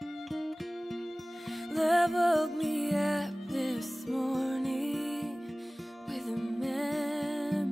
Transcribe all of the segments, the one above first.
Love woke me up this morning with a memory.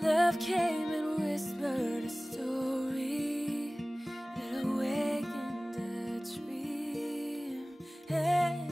Love came and whispered a story that awakened a dream. Hey,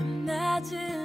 Imagine